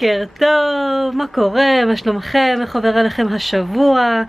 בוקר טוב, מה קורה, מה שלומכם, איך עובר עליכם השבוע?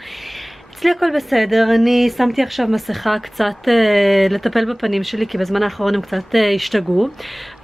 אצלי הכל בסדר, אני שמתי עכשיו מסכה קצת אה, לטפל בפנים שלי כי בזמן האחרון הם קצת אה, השתגעו.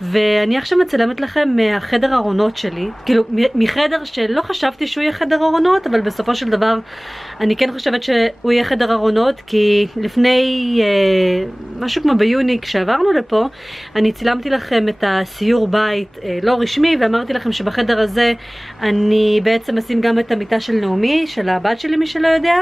ואני עכשיו מצלמת לכם מהחדר ארונות שלי, כאילו מחדר שלא חשבתי שהוא יהיה חדר ארונות אבל בסופו של דבר אני כן חושבת שהוא יהיה חדר ארונות כי לפני אה, משהו כמו ביוני כשעברנו לפה אני צילמתי לכם את הסיור בית אה, לא רשמי ואמרתי לכם שבחדר הזה אני בעצם אשים גם את המיטה של נעמי, של הבת שלי מי שלא יודע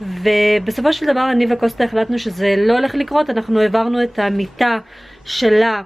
ובסופו של דבר אני וקוסטה החלטנו שזה לא הולך לקרות, אנחנו העברנו את המיטה שלה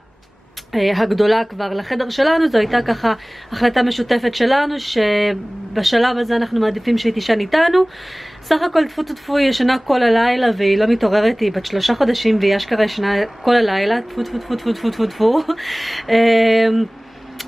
אה, הגדולה כבר לחדר שלנו, זו הייתה ככה החלטה משותפת שלנו שבשלב הזה אנחנו מעדיפים שהיא תישן איתנו. סך הכל טפו טפו טפו היא ישנה כל הלילה והיא לא מתעוררת, היא בת שלושה חודשים והיא אשכרה ישנה כל הלילה טפו טפו טפו טפו טפו טפו טפו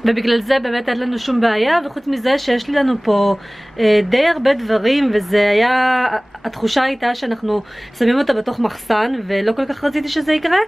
ובגלל זה באמת אין לנו שום בעיה, וחוץ מזה שיש לנו פה אה, די הרבה דברים, וזה היה, התחושה הייתה שאנחנו שמים אותה בתוך מחסן, ולא כל כך רציתי שזה יקרה,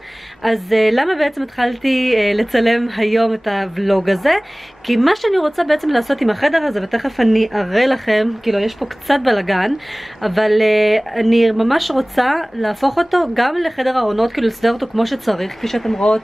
אז אה, למה בעצם התחלתי אה, לצלם היום את הוולוג הזה? כי מה שאני רוצה בעצם לעשות עם החדר הזה, ותכף אני אראה לכם, כאילו יש פה קצת בלאגן, אבל אה, אני ממש רוצה להפוך אותו גם לחדר ארונות, כאילו לסדר אותו כמו שצריך, כפי שאתם רואות.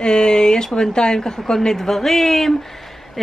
אה, יש פה בינתיים ככה כל מיני דברים, אה,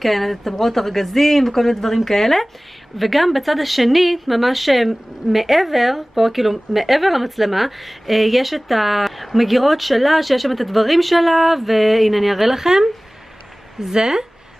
כן, אתם רואות ארגזים וכל מיני דברים כאלה. וגם בצד השני, ממש אה, מעבר, פה כאילו מעבר למצלמה, יש את המגירות שלה, שיש שם את הדברים שלה, והנה אני אראה לכם. זה.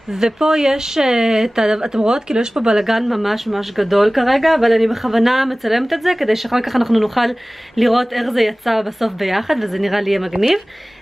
ופה יש, אה, אתם רואות כאילו יש פה בלאגן ממש ממש גדול כרגע, אבל אני בכוונה מצלמת את זה כדי שאחר כך אנחנו נוכל לראות איך זה יצא בסוף ביחד, וזה נראה לי יהיה מגניב.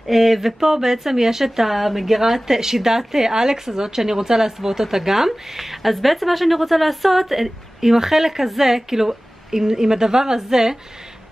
אה, ופה בעצם יש את המגירת אה, שידת אלכס הזאת שאני רוצה להסוות אותה גם. אז בעצם מה שאני רוצה לעשות עם החלק הזה, כאילו עם, עם הדבר הזה,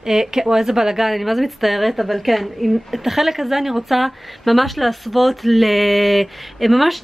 כן, וואי איזה בלאגן, אני מה מצטערת, אבל כן, את החלק הזה אני רוצה ממש להסוות ל... ממש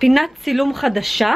פינת צילום חדשה.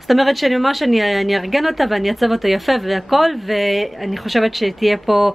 זאת אומרת שאני ממש, אני, אני ארגן אותה ואני אעצב אותה יפה והכל, ואני חושבת שתהיה פה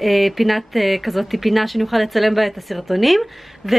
אה, פינת אה, כזאת, פינה שאני אוכל לצלם בה את הסרטונים. ו...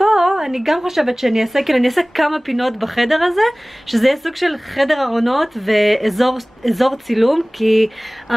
פה אני גם חושבת שאני אעשה, כאילו אני אעשה כמה פינות בחדר הזה, שזה יהיה סוג של חדר ארונות ואזור צילום, כי uh,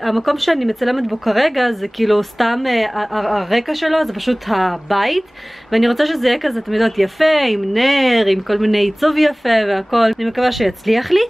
המקום שאני מצלמת בו כרגע זה כאילו סתם uh, הרקע שלו, זה פשוט הבית, ואני רוצה שזה יהיה כזה, אתם יודעות, יפה, עם נר, עם כל מיני עיצוב יפה והכל, אני מקווה שיצליח לי.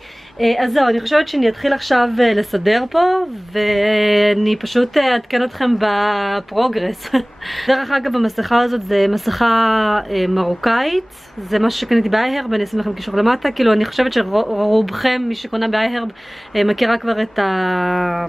אה, אז זהו, אני חושבת שאני אתחיל עכשיו אה, לסדר פה, ואני פשוט אה, אעדכן אתכם בפרוגרס. דרך אגב, המסכה הזאת זה מסכה מרוקאית, זה משהו שקניתי באייהרב, אני אשים לכם קישור למטה, כאילו אני חושבת שרובכם, מי שקונה באייהרב, מכירה כבר את ה...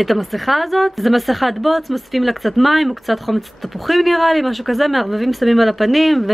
את המסכה הזאת. זה מסכת בוץ, מוסיפים לה קצת מים או קצת חומץ תפוחים נראה לי, משהו כזה, מערבבים, שמים על הפנים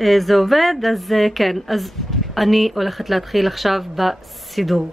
וזה עובד, אז כן, אז אני הולכת להתחיל עכשיו בסידור.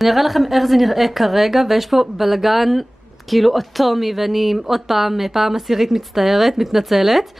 אני אראה לכם איך זה נראה כרגע, ויש פה בלגן כאילו אטומי, ואני עוד פעם, פעם עשירית מצטערת, מתנצלת.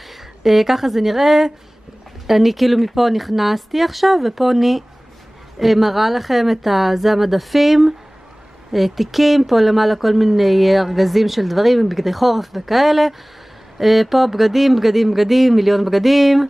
אה, ככה זה נראה. אני כאילו מפה נכנסתי עכשיו, ופה אני אה, מראה לכם את זה המדפים, אה, תיקים, פה למעלה כל מיני ארגזים של דברים, בגדי חורף וכאלה. פה בגדים, בגדים, בגדים, מיליון בגדים.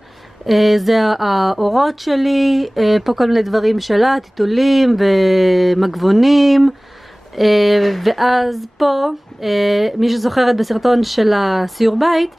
אה, זה האורות שלי, אה, פה כל מיני דברים שלה, טיטולים ומגבונים ואז פה, מי שזוכרת בסרטון של הסיור בית,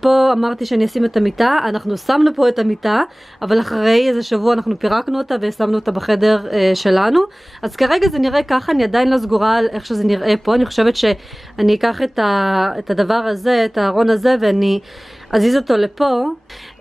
פה אמרתי שאני אשים את המיטה, אנחנו שמנו פה את המיטה, אבל אחרי איזה שבוע אנחנו פירקנו אותה ושמנו אותה בחדר שלנו. אז כרגע זה נראה ככה, אני עדיין לא סגורה על איך שזה נראה פה, אני חושבת שאני אקח את, ה, את הדבר הזה, את הארון הזה, ואני אזיז אותו לפה,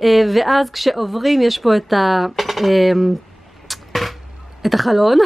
ואז כשעוברים יש פה את, ה, את החלון.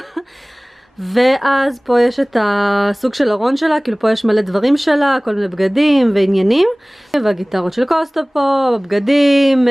ואז פה יש את הסוג של ארון שלה, כאילו פה יש מלא דברים שלה, כל מיני בגדים ועניינים. והגיטרות של קוסטה פה, בגדים,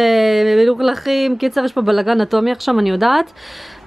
מלוכלכים, קיצר יש פה בלאגן אטומי עכשיו, אני יודעת.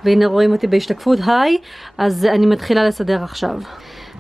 והנה רואים אותי בהשתקפות, היי. אז אני מתחילה לסדר עכשיו.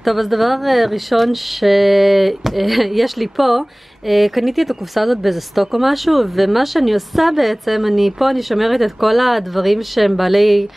טוב, אז דבר אה, ראשון שיש לי פה, אה, קניתי את הקופסה הזאת באיזה סטוק או משהו, ומה שאני עושה בעצם, אני פה אני שומרת את כל הדברים שהם בעלי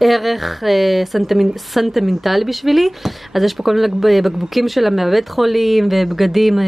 ערך אה, סנטימנ- סנטימנטלי בשבילי, אז יש פה כל מיני בקבוקים שלה מהבית חולים ובגדים אה,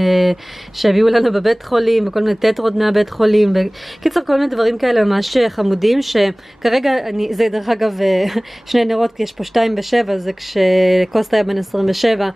שהביאו לנו בבית חולים וכל מיני טטרות מהבית חולים, וקיצר כל מיני דברים כאלה ממש חמודים שכרגע אני, זה דרך אגב אה, שני נרות כי יש פה שתיים ושבע, זה כשקוסטה היה בן 27,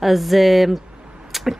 אז אה,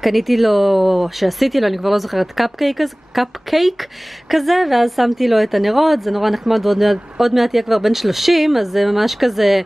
קניתי לו, שעשיתי לו, אני כבר לא זוכרת, קפקייק, קפקייק כזה, ואז שמתי לו את הנרות, זה נורא נחמד, ועוד עוד מעט יהיה כבר בן 30, אז זה ממש כזה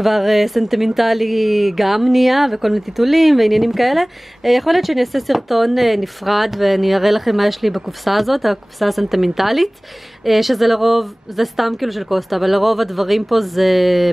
כבר uh, סנטימנטלי גם נהיה, וכל מיני טיטולים ועניינים כאלה. Uh, יכול להיות שאני אעשה סרטון uh, נפרד ואני אראה לכם מה יש לי בקופסה הזאת, הקופסה הסנטימנטלית, שזה לרוב, זה סתם כאילו של קוסטה, אבל לרוב הדברים פה זה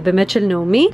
באמת של נעמי.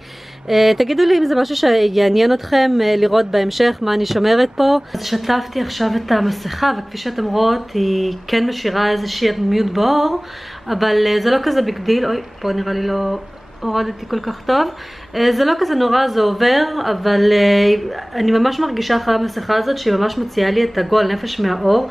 תגידו לי אם זה משהו שיעניין אתכם לראות בהמשך מה אני שומרת פה. אז שטפתי עכשיו את המסכה, וכפי שאתם רואות היא כן משאירה איזושהי אדמומיות בעור, אבל זה לא כזה big deal, אוי, פה נראה לי לא... הורדתי כל כך טוב. אה, זה לא כזה נורא, זה עובר, אבל אה, אני ממש מרגישה אחרי המסכה הזאת שהיא ממש מוציאה לי את הגועל נפש מהעור.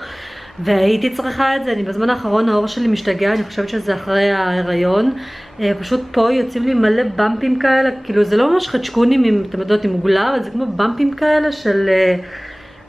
והייתי צריכה את זה, אני בזמן האחרון העור שלי משתגע, אני חושבת שזה אחרי ההיריון. אה, פשוט פה יוצאים לי מלא במפים כאלה, כאילו זה לא ממש חדשקונים, אתם יודעות, עם מוגלה, אבל זה כמו במפים כאלה של...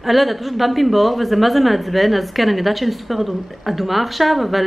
אני לא יודעת, פשוט במפים באור, וזה מה זה מעצבן, אז כן, אני יודעת שאני סופר אדומה עכשיו, אבל...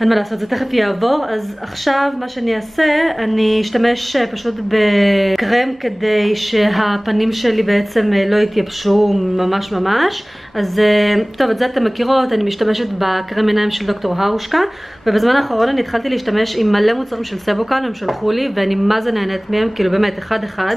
אין מה לעשות, זה תכף יעבור. אז עכשיו מה שאני אעשה, אני אשתמש אה, פשוט בקרם כדי שהפנים שלי בעצם אה, לא יתייבשו ממש ממש. אז אה, טוב, את זה אתם מכירות, אני משתמשת בקרם עיניים של דוקטור הרושקה, ובזמן האחרון אני התחלתי להשתמש עם מלא מוצרים של סבוקן, הם שלחו לי, ואני מה זה נהנית מהם, כאילו באמת, אחד אחד.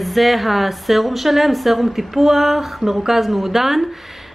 זה הסרום שלהם, סרום טיפוח, מרוכז מעודן.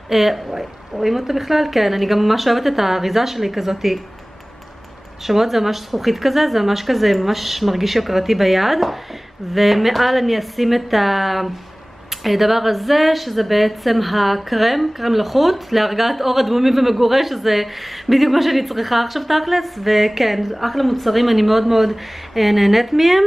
וואי, רואים אותו בכלל? כן, אני גם ממש אוהבת את האריזה שלי כזאת. שומעות? זה ממש זכוכית כזה, זה ממש כזה, ממש מרגיש יוקרתי ביד. ומעל אני אשים את הדבר הזה, שזה בעצם הקרם, קרם לחות, להרגעת עור הדמומי ומגורה, שזה בדיוק מה שאני צריכה עכשיו תכלס. וכן, אחלה מוצרים, אני מאוד מאוד אה, נהנית מהם.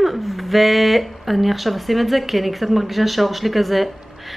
ואני עכשיו אשים את זה, כי אני קצת מרגישה שהעור שלי כזה,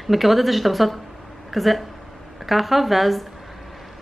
מכירות את זה שאתם עושות כזה ככה, ואז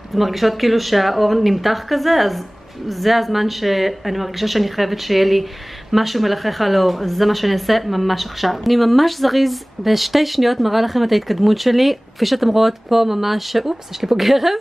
אתן מרגישות כאילו שהאור נמתח כזה, אז זה הזמן שאני מרגישה שאני חייבת שיהיה לי משהו מלחך על האור, אז זה מה שאני אעשה ממש עכשיו. אני ממש זריז, בשתי שניות מראה לכם את ההתקדמות שלי, כפי שאתם רואות פה ממש, אופס, יש לי פה גרב.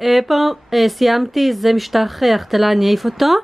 אה, פה אה, סיימתי, זה משטח אה, החתלה, אני אעיף אותו.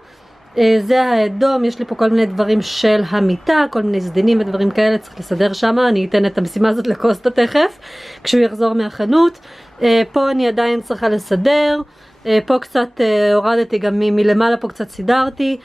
זה האדום, יש לי פה כל מיני דברים של המיטה, כל מיני סדינים ודברים כאלה, צריך לסדר שם, אני אתן את המשימה הזאת לקוסטה תכף, כשהוא יחזור מהחנות. אה, פה אני עדיין צריכה לסדר, אה, פה קצת אה, הורדתי גם מלמעלה, פה קצת סידרתי,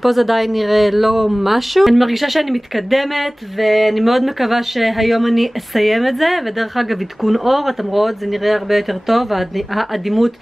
פה זה עדיין נראה לא משהו. אני מרגישה שאני מתקדמת ואני מאוד מקווה שהיום אני אסיים את זה, ודרך אגב עדכון אור, אתם רואות זה נראה הרבה יותר טוב, האדימות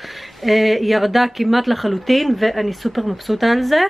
ירדה כמעט לחלוטין ואני סופר מבסוטה על זה.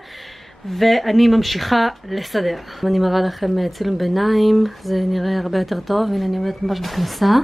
ואני ממשיכה לסדר. אני מראה לכם צילום ביניים, זה נראה הרבה יותר טוב, הנה אני עומדת ממש בכניסה.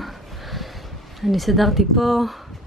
אני סידרתי פה,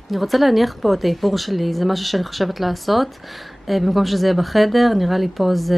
אני רוצה להניח פה את האיפור שלי, זה משהו שאני חושבת לעשות. אה, במקום שזה יהיה בחדר, נראה לי פה זה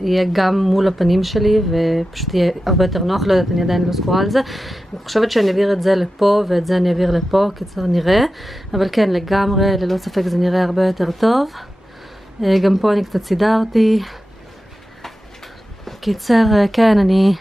יהיה גם מול הפנים שלי ופשוט יהיה הרבה יותר נוח, לא יודעת, אני עדיין לא זכורה על זה. אני חושבת שאני אעביר את זה לפה ואת זה אני אעביר לפה, קיצר נראה. אבל כן, לגמרי, ללא ספק זה נראה הרבה יותר טוב. אה, גם פה אני קצת סידרתי. קיצר, אה, כן, אני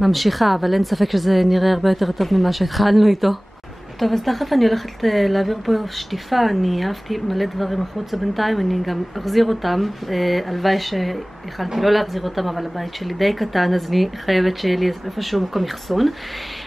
ממשיכה, אבל אין ספק שזה נראה הרבה יותר טוב ממה שהתחלנו איתו. טוב, אז תכף אני הולכת אה, להעביר פה שטיפה, אני אהבתי מלא דברים החוצה בינתיים, אני גם אחזיר אותם, אה, הלוואי שיכלתי לא להחזיר אותם, אבל הבית שלי די קטן, אז אני חייבת שיהיה לי איפשהו מקום אחסון.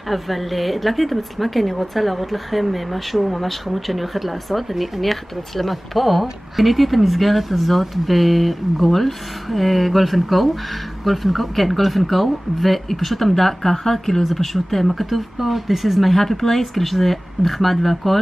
אבל אה, הדלקתי את המצלמה כי אני רוצה להראות לכם אה, משהו ממש חמוד שאני הולכת לעשות. אני אניח את המצלמה פה. קניתי את המסגרת הזאת בגולף, גולף אנד קו, גולף אנד קו, כן, גולף אנד קו, והיא פשוט עמדה ככה, כאילו זה פשוט, אה, מה כתוב פה? This is my happy place, כאילו שזה נחמד והכל,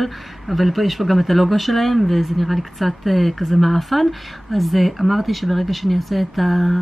אבל פה יש פה גם את הלוגו שלהם, וזה נראה לי קצת אה, כזה מעפן. אז אה, אמרתי שברגע שאני אעשה את ה...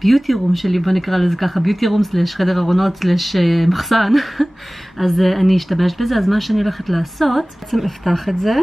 ביוטי רום שלי, בוא נקרא לזה ככה, ביוטי רום סלש חדר ארונות סלש אה, מחסן, אז uh, אני אשתמש בזה, אז מה שאני הולכת לעשות, בעצם אפתח את זה.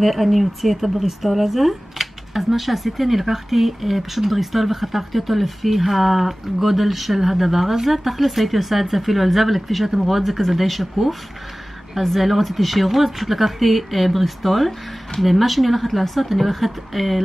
ואני אוציא את הבריסטול הזה. אז מה שעשיתי, אני לקחתי אה, פשוט בריסטול וחתכתי אותו לפי הגודל של הדבר הזה. תכלס הייתי עושה את זה אפילו על זה, אבל כפי שאתם רואות זה כזה די שקוף. אז לא רציתי שיראו, אז פשוט לקחתי בריסטול, ומה שאני הולכת לעשות, אני הולכת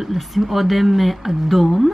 לשים אודם אדום.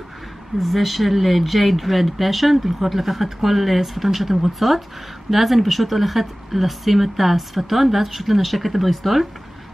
זה של ג'ייד רד פשן, אתם יכולות לקחת כל שפתון שאתם רוצות ואז אני פשוט הולכת לשים את השפתון ואז פשוט לנשק את הבריסטול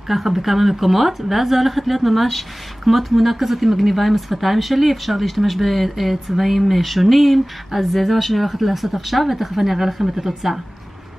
ככה בכמה מקומות, ואז זה הולכת להיות ממש כמו תמונה כזאת מגניבה עם השפתיים שלי, אפשר להשתמש בצבעים אה, שונים, אז זה מה שאני הולכת לעשות עכשיו, ותכף אני אראה לכם את התוצאה.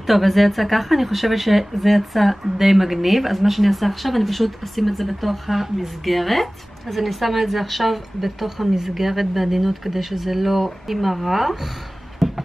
טוב, אז זה יצא ככה, אני חושבת שזה יצא די מגניב, אז מה שאני אעשה עכשיו, אני פשוט אשים את זה בתוך המסגרת. אז אני שמה את זה עכשיו בתוך המסגרת בעדינות כדי שזה לא יימרח.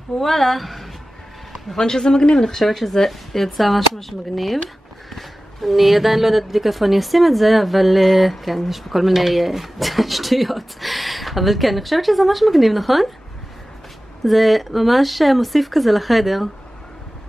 וואלה. נכון שזה מגניב? אני חושבת שזה יצא ממש ממש מגניב. אני עדיין לא יודעת בדיוק איפה אני אשים את זה, אבל uh, כן, יש פה כל מיני uh, שטויות. אבל כן, אני חושבת שזה ממש מגניב, נכון? זה ממש uh, מוסיף כזה לחדר.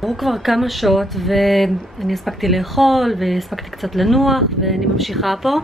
עברו כבר כמה שעות ואני הספקתי לאכול והספקתי קצת לנוח ואני ממשיכה פה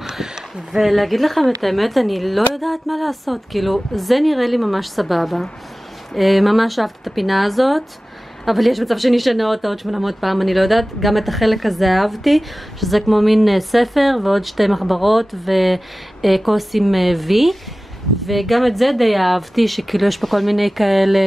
ולהגיד לכם את האמת, אני לא יודעת מה לעשות, כאילו, זה נראה לי ממש סבבה. ממש אהבתי את הפינה הזאת. אבל יש מצב שאני אשנה אותה עוד 800 פעם, אני לא יודעת. גם את החלק הזה אהבתי, שזה כמו מין אה, ספר ועוד שתי מחברות וכוס עם אה, וי. וגם את זה די אהבתי, שכאילו יש פה כל מיני כאלה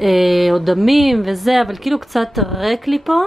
אה, אודמים וזה, אבל כאילו קצת ריק לי פה.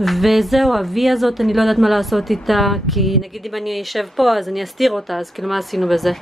וזהו, ה-V הזאת, אני לא יודעת מה לעשות איתה, כי נגיד אם אני אשב פה אז אני אסתיר אותה, אז כאילו מה עשינו בזה?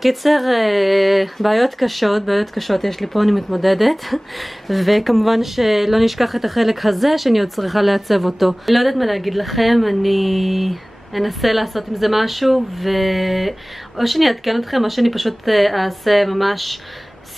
קיצר, אה, בעיות קשות, בעיות קשות יש לי פה, אני מתמודדת וכמובן שלא נשכח את החלק הזה שאני עוד צריכה לעצב אותו. לא יודעת מה להגיד לכם, אני אנסה לעשות עם זה משהו ואו שאני אעדכן אתכם או שאני פשוט אה, אעשה ממש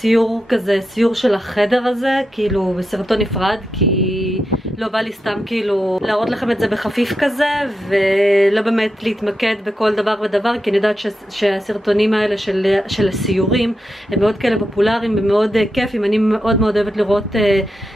סיור כזה, סיור של החדר הזה, כאילו בסרטון נפרד, כי לא בא לי סתם כאילו להראות לכם את זה בחפיף כזה, ולא באמת להתמקד בכל דבר ודבר, כי אני יודעת שהסרטונים האלה של, של הסיורים הם מאוד כאלה פופולריים ומאוד uh, כיפים, אני מאוד מאוד אוהבת לראות uh,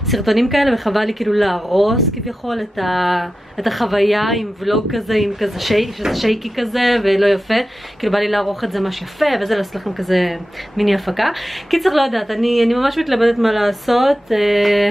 סרטונים כאלה, וחבל לי כאילו להרוס כביכול את, ה, את החוויה עם ולוג כזה, עם כזה שייק, שזה שייקי כזה ולא יפה, כאילו בא לי לערוך את זה ממש יפה, וזה לעשות לכם כזה מיני הפקה. קיצר לא יודעת, אני, אני ממש מתלבטת מה לעשות. אה,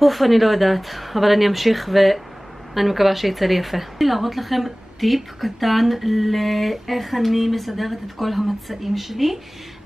אוף, אני לא יודעת, אבל אני אמשיך ואני מקווה שיצא לי יפה. אני להראות לכם טיפ קטן לאיך אני מסדרת את כל המצעים שלי.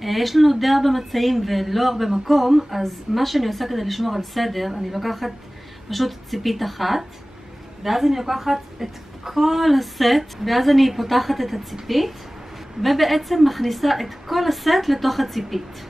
אה, יש לנו די הרבה מצעים ולא הרבה מקום, אז מה שאני עושה כדי לשמור על סדר, אני לוקחת פשוט ציפית אחת, ואז אני לוקחת את כל הסט, ואז אני פותחת את הציפית. ובעצם מכניסה את כל הסט לתוך הציפית.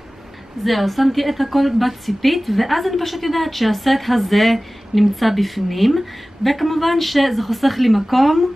זהו, שמתי את הכל בציפית, ואז אני פשוט יודעת שהסט הזה נמצא בפנים, וכמובן שזה חוסך לי מקום,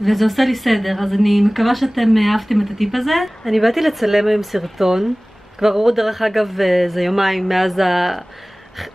וזה עושה לי סדר, אז אני מקווה שאתם אהבתם את הטיפ הזה. אני באתי לצלם היום סרטון, כבר ראו דרך אגב זה יומיים מאז ה...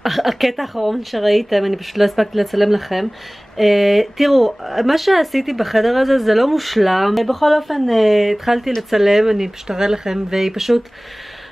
הקטע האחרון שראיתם, אני פשוט לא הספקתי לצלם לכם. Uh, תראו, מה שעשיתי בחדר הזה זה לא מושלם. Uh, בכל אופן, uh, התחלתי לצלם, אני פשוט אראה לכם, והיא פשוט...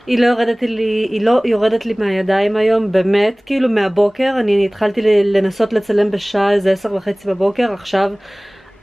היא לא לי, היא לא יורדת לי מהידיים היום, באמת, כאילו מהבוקר, אני התחלתי לנסות לצלם בשעה איזה עשר וחצי בבוקר, עכשיו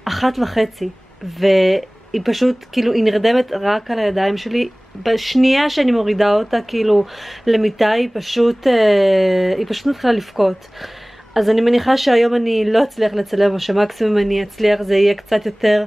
אחת וחצי, והיא פשוט, כאילו, היא נרדמת רק על הידיים שלי, בשנייה שאני מורידה אותה כאילו למיטה היא פשוט, אה, היא פשוט מתחילה לבכות. אז אני מניחה שהיום אני לא אצליח לצלם, או שמקסימום אני אצליח זה יהיה קצת יותר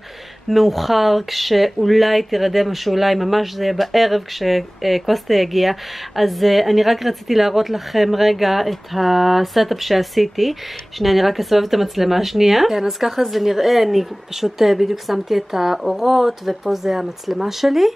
מאוחר, כשאולי תירדם, או שאולי ממש זה יהיה בערב כשקוסטה יגיע. אז אה, אני רק רציתי להראות לכם רגע את ה setup שעשיתי. שנייה, אני רק אסובב את המצלמה השנייה. כן, אז ככה זה נראה, אני פשוט אה, בדיוק שמתי את האורות, ופה זה המצלמה שלי.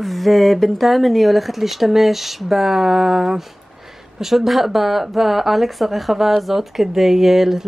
ובינתיים אני הולכת להשתמש ב... פשוט באלכס הרחבה הזאת כדי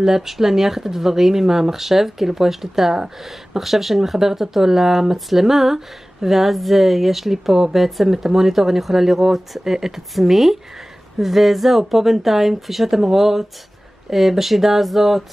אה, פשוט להניח את הדברים עם המחשב, כאילו פה יש לי את המחשב שאני מחברת אותו למצלמה ואז אה, יש לי פה בעצם את המוניטור, אני יכולה לראות אה, את עצמי. וזהו, פה בינתיים, כפי שאתם רואות, בשידה הזאת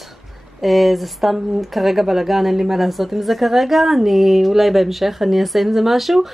זה סתם כרגע בלאגן, אין לי מה לעשות עם זה כרגע, אני אולי בהמשך אני אעשה עם זה משהו. אה,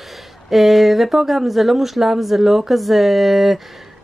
ופה גם זה לא מושלם, זה לא כזה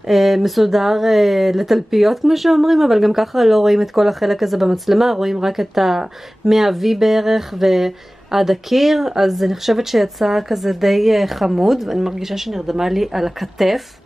אה, מסודר אה, לתלפיות כמו שאומרים, אבל גם ככה לא רואים את כל החלק הזה במצלמה, רואים רק את ה-100V בערך ועד הקיר, אז אני חושבת שיצא כזה די חמוד, ואני מרגישה שנרדמה לי על הכתף.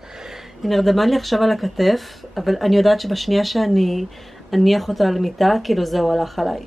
היא נרדמה לי עכשיו על הכתף, אבל אני יודעת שבשנייה שאני אניח אותו על מיטה, כאילו זהו הלך עליי.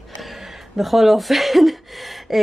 בכל אופן, אה,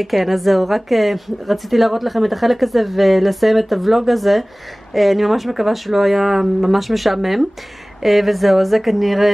כן, אז זהו, רק אה, רציתי להראות לכם את החלק הזה ולסיים את הוולוג הזה. אה, אני ממש מקווה שלא היה ממש משעמם. וזהו, זה כנראה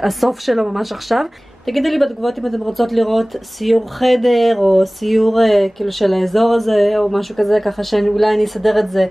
הסוף שלו ממש עכשיו. תגידו לי בתגובות אם אתם רוצות לראות סיור חדר או סיור כאילו של האזור הזה או משהו כזה, ככה שאולי אני אסדר את זה אה,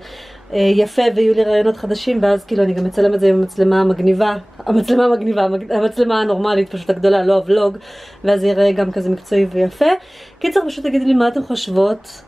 יפה ויהיו לי רעיונות חדשים ואז כאילו אני גם אצלם את זה עם המצלמה המגניבה, המצלמה המגניבה, המצלמה הנורמלית פשוט הגדולה, לא הוולוג ואז זה יראה גם כזה מקצועי ויפה. קיצר פשוט תגידו לי מה אתם חושבות.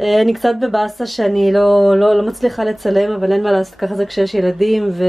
אה, אני קצת בבאסה שאני לא, לא, לא מצליחה לצלם אבל אין מה לעשות ככה זה כשיש ילדים ו...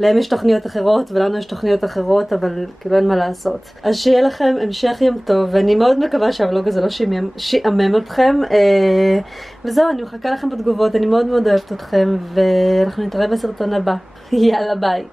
להם יש תוכניות אחרות ולנו יש תוכניות אחרות, אבל כאילו אין מה לעשות. אז שיהיה לכם המשך יום טוב, ואני מאוד מקווה שהוולוג הזה לא שיעמם אתכם. אה, וזהו, אני מחכה לכם בתגובות, אני מאוד מאוד אוהבת אתכם, ואנחנו נתראה בסרטון הבא. יאללה ביי.